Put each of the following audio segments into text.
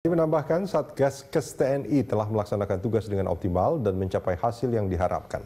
Ini menambahkan Satgas Kes TNI telah melaksanakan tugas dengan optimal dan mencapai hasil yang diharapkan.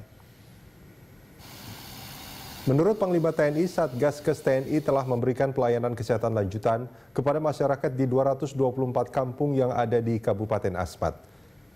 Menurut Panglima TNI, Satgas Kes TNI telah memberikan pelayanan kesehatan lanjutan kepada masyarakat di 224 kampung yang ada di Kabupaten Asmat.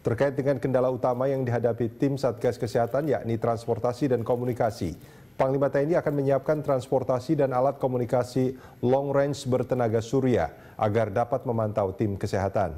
Terkait dengan kendala utama yang dihadapi tim Satgas Kesehatan yakni transportasi dan komunikasi, Panglima TNI akan menyiapkan transportasi dan alat komunikasi long range bertenaga surya agar dapat memantau tim kesehatan.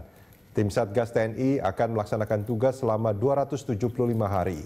Tim Satgas TNI akan melaksanakan tugas selama 275 hari.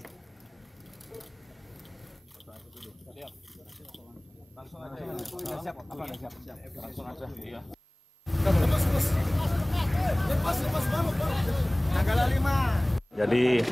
Jadi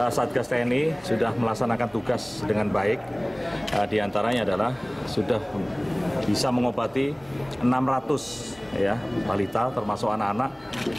uh, Satgas TNI sudah melaksanakan tugas dengan baik. Uh, di antaranya adalah sudah bisa mengobati 600 ya balita termasuk anak-anak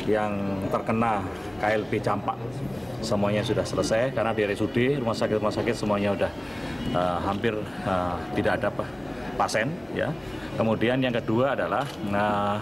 yang terkena KLB campak. Semuanya sudah selesai karena di RSUD rumah sakit rumah sakit semuanya sudah uh, hampir uh, tidak ada pasien ya. Kemudian yang kedua adalah nah,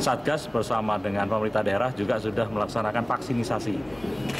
Satgas bersama dengan pemerintah daerah juga sudah melaksanakan vaksinisasi.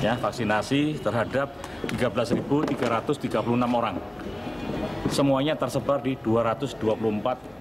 Ya, vaksinasi terhadap 13.336 orang. Semuanya tersebar di 224